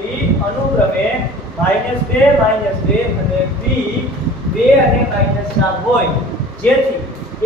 બી અનુક્રમે માઇનસ બે માઇનસ બે અને બી બે અને માઇનસ હોય. જેથી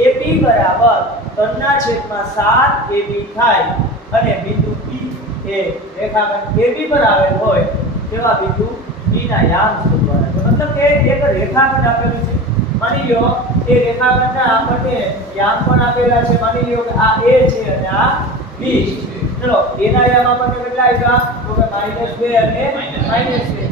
એબી બરાબર ત્રણના છેદમાં સાત એબી થાય અને બિંદુ પી એ રેખાખંડ એબી પર આવેલ હોય તેવા બિંદુ પી ના યામ શોધવાના. છે મતલબ કે એક રેખાખંડ આપેલું છે. માની લો એ રેખાખંડના આપણને યામ પણ આપેલા છે. માની લો કે આ એ છે અને આ બી છે. ચલો એના યામ આપણને કેટલા આવ્યા તો કે -2 અને -2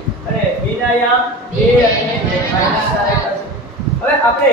અને બી ના યામ 2 અને -4 આવ્યા હવે આપણે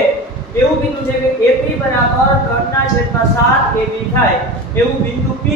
એવું કીધું છે કે AP બરાબર 3/7 AB થાય. એવું બિંદુ P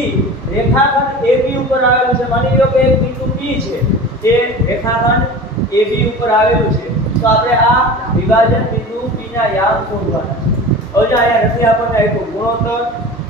રેખાખંડ AB ઉપર આવેલું છે. માની લો કે એક બિંદુ P છે. જે રેખાખંડ AB ઉપર આવેલું છે. તો આપણે આ વિભાજન બિંદુ P ના યામ શોધવાના છે. હવે અહીંયા નથી આપણને આપ્યું, ગુણોત્તર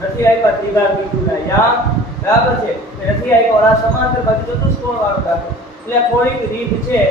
નથી આપ્યા ત્રિભાગ બિંદુના યા? બરાબર છે? નથી આપ્યો આ સમાંતર બાજુ ચતુષ્કોણ વાળો દાખલો એટલે થોડીક રીત છે,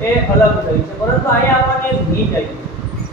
એ અલગ થઈ છે. પરંતુ અહીંયા આપણને રીત આવી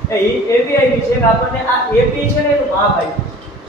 એ એબી આવી છે કે આપણને આ એપી છે ને એનું માપ આવ્યું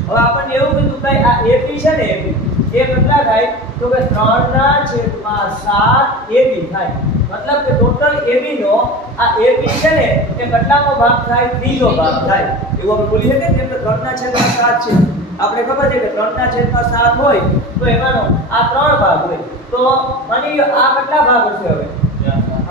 હવે આપણને એવું કીધું કે આ એપી છે ને એબી એ કેટલા થાય? તો કે 3 ના છેદમાં 7 એબી થાય. મતલબ કે ટોટલ એબી નો આ એબી છે ને એ કેટલાનો ભાગ થાય? ત્રીજો ભાગ થાય. એવું આપણે બોલી શકીએ કે 3 ના છેદમાં 7 છે. આપણે ખબર છે કે 3 ના છેદમાં સાત હોય તો એમાંનો આ ત્રણ ભાગ હોય. તો માની લો આ કેટલા ભાગ હશે હવે?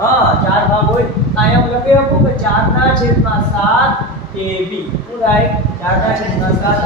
હા ચાર ભાગ હોય. અહીંયા હું લખી શકું કે 4 ના છેદમાં 7 AB શું થાય? 4 ના છેદમાં સાત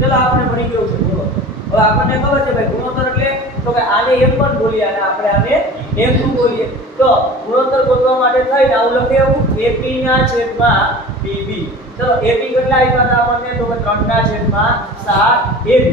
ચલો આપણે ભણી ગયો છે બોલો હવે આપણને ખબર છે ભાઈ ગુણોત્તર એટલે તો કે આને એમ પણ બોલીએ અને આપણે આને એમ શું બોલીએ. તો ગુણોત્તર ગોતવા માટે થઈને આવું લખી આપું. એપી ના છેદમાં BB ચલો AB કેટલા આપ્યા હતા આપણને? તો કે 3 ના છેદમાં 7 AB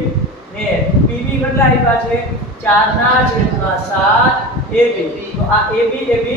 ને PB કેટલા આપ્યા છે? 4 ના છેદમાં 7 AB તો આ AB AB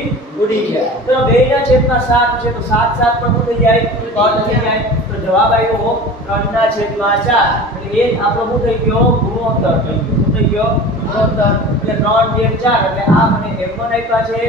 ઉડી ગયા. તો બે ના છેદમાં 7 છે, તો 7 7 પણ શું થઈ જાય? કટ થઈ જાય. તો જવાબ આવ્યો 3 ના છેદમાં 4 એટલે એ આપણો શું થઈ ગયો? ગુણોત્તર થઈ ગયો. થઈ ગયો? ગુણોત્તર. એટલે 3 જેમ 4 એટલે આ મને M1 આપ્યા છે,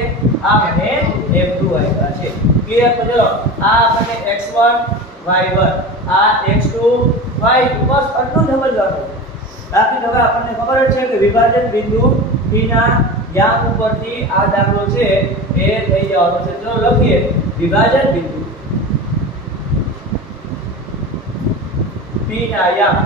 આ મને M2 આપ્યા છે. ક્લિયર તો ચલો. આ આપણને x1 y1 આ x2 y2 બસ, આટલું જ સમજવાનું બાકી હવે આપણને ખબર છે કે વિભાજન બિંદુ P ના યામ ઉપરથી આ દાખલો છે એ થઈ જવાનો છે. ચલો લખીએ. વિભાજન બિંદુ P ના યામ.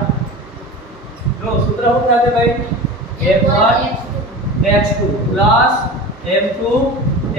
જો સૂત્ર શું થશે ભાઈ? m1 x2 m2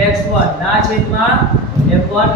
x1 ના છેદમાં m1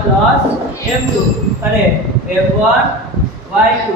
m2 અને m1 y2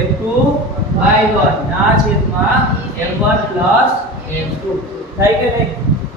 m2 y1 ના છેદમાં m1 m2 થઈ કે નહીં?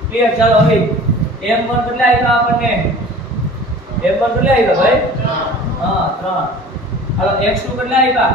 ક્લિયર ચાલો હવે m1 કેટલા આવ્યા આપણને? M1 કેટલા આવ્યા ભાઈ? હા 3 હાલો x2 કેટલા આવ્યા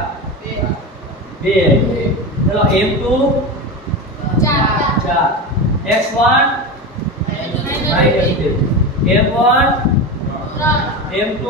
2 ચલો m2 4 x1 m1 m2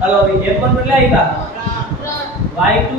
હાલો હવે m1 કેટલા આવ્યા y2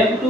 m2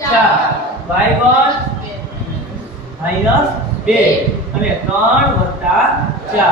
4 y1 માઇનસ 2 અને 3 વત્તા 4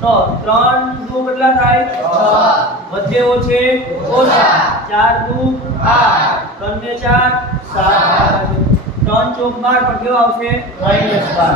તો 3 દુ કેટલા થાય? 6 વચ્ચે ઓછે ઓછા 4 દુ 8 3 4 7 3 ચોક બાર પણ કેવો આવશે? માઇનસ બાર.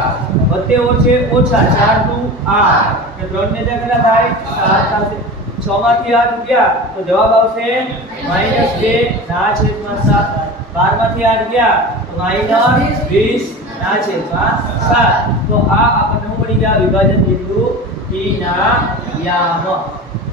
વધે ઓછે ઓછા ચાર દુ આઠ. ત્રણ ને ત્યાં કેટલા થાય? સાત થશે છ માંથી આઠ ગયા તો જવાબ આવશે -2 ના છેદમાં 7 12 માંથી આઠ ગયા તો -20 ના છેદમાં સાત. તો આ આપણને મળી ગયા? વિભાજન બિંદુ ટી ના યામ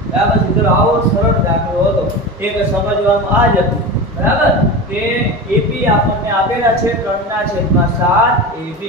બરાબર છે? આવો સરળ દાખલો હતો. એક સમજવાનું આ જ હતું. બરાબર? કે AP આપણને આપેલા છે 3 ના છેદમાં 7 AB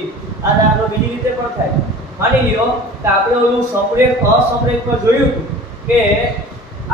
અને દાખલો બીજી રીતે પણ થાય. માની લ્યો કે આપણે ઓલું સમરેખ અસમરેખ પર જોયું હતું કે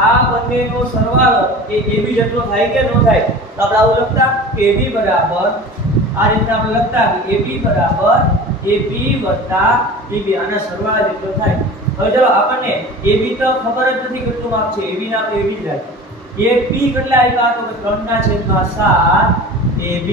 આ બંનેનો સરવાળો એ AB જેટલો થાય કે ન થાય, તો આપણે આવું લખતા કે AB બરાબર, આ રીતના આપણે લખતા કે AB બરાબર AB BB આના સરવાળા જેટલો થાય. હવે ચલો આપણને AB તો ખબર જ નથી કેટલું માપ છે AB ના આપણે AB જ રાખીએ. AB કેટલા આવ્યા તો કે 3 ના છેદમાં 7 AB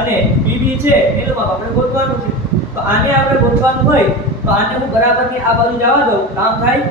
અને BB છે એનું માપ આપણે ગોતવાનું છે. તો આને આપણે ગોતવાનું હોય તો આને હું બરાબરની આ બાજુ જવા દઉં. કામ થાય?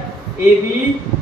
AB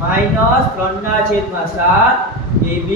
માઇનસ 3 ના છેદમાં 7 AB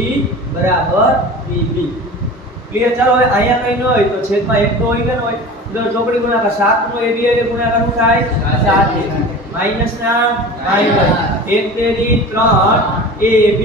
બરાબર BB ક્લિયર ચાલો હવે અહીંયા કઈ ન હોય તો છેદમાં એક તો હોય કે ન હોય? તો ચોકડી ગુણાકાર 7 નો ab એટલે ગુણાકાર શું થાય? 7 માઇનસ ના માઇનસ 1 તેરી 3 ab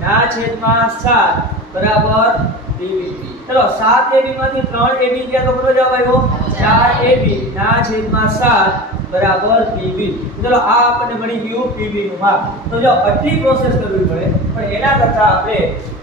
ના છેદમાં 7 બરાબર? બીબી ચલો 7 ab માંથી 3 ab ગયા તો કેટલો જવાબ આવ્યો? 4 ab ના છેદમાં 7 બરાબર PB ચલો, આ આપણને મળી ગયું PB નું માપ. તો જો, આટલી પ્રોસેસ કરવી પડે, પણ એના કરતા આપણે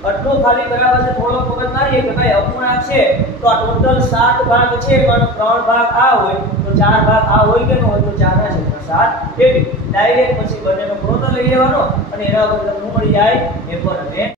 આટલું ખાલી બરાબર છે, થોડો મગજ મારીએ કે ભાઈ અપૂર્ણાંક છે, તો આ ટોટલ 7 ભાગ છે, પણ 3 ભાગ આ હોય, તો 4 ભાગ આ હોય કે ન હોય, તો 4 ના છેદમાં 7 PB ડાયરેક્ટ પછી બંનેનો ગુણોત્તર લઈ લેવાનો, અને એના ઉપર તમને મળી જાય એ અને